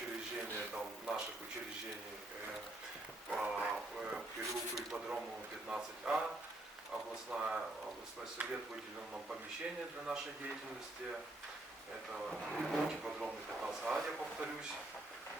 учреждения, там, наших учреждений э, по э, переулку ипподромному 15А. Областная, областной совет выделил нам помещение для нашей деятельности. Это ипподромный 15А, я повторюсь.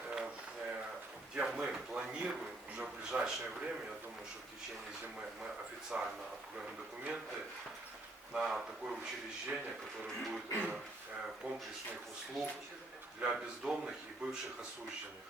Э, где мы планируем уже в ближайшее время, я думаю, что в течение зимы мы официально откроем документы на такое учреждение, которое будет комплексных услуг для бездомных и бывших осужденных,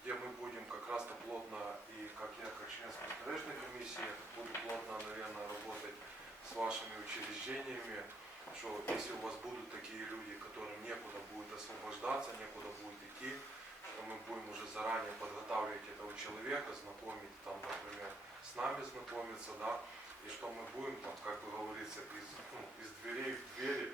где мы будем как раз-то плотно, и как я, как член спецпроектной комиссии, буду плотно, наверное, работать с вашими учреждениями, что если у вас будут такие люди, которым некуда будет освобождаться, некуда будет идти, что мы будем уже заранее подготавливать этого человека, знакомить там, например, с нами знакомиться, да, и что мы будем там, как бы говорится, из, ну, из дверей в двери,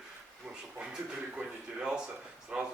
ну, чтобы он далеко не терялся, сразу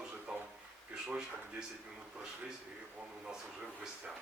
пешочком 10 минут прошлись, и он у нас уже в гостях.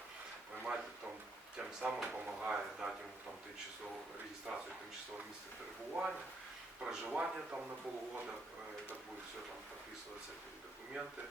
Понимаете, там, тем самым помогая дать ему там тимчасову регистрацию тимчасового місця перебування, проживание там на полгода, э, это будет все там подписываться, эти документы.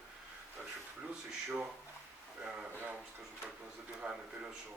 Так что плюс еще, э, я вам скажу, бы забегая наперед, что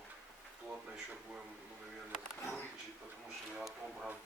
плотно еще будем, ну, наверное, сотрудничать, потому что я отобран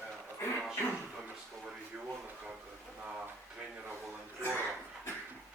э, от нашего Житомирского региона как э, на тренера-волонтера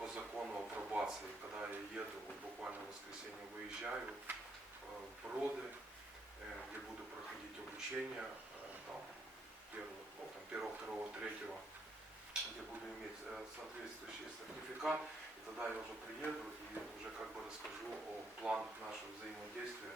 по закону о пробации. Когда я еду, вот буквально в воскресенье выезжаю э, в Броды, э, где буду проходить обучение, э, там, первого, ну, там, первого, второго, третьего, где буду иметь соответствующий сертификат, и тогда я уже приеду и уже как бы расскажу о планах нашего взаимодействия,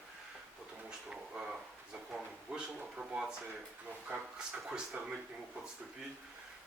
потому что э, закон вышел о пробации, но как, с какой стороны к нему подступить,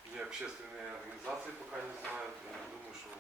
ни общественные организации пока не знают, я думаю, что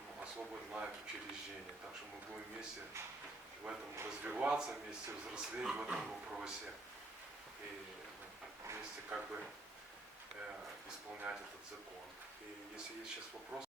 ну, особо знают учреждения, так что мы будем вместе в этом развиваться, вместе взрослеть в этом вопросе и ну, вместе как бы э, исполнять этот закон. И если есть сейчас вопрос,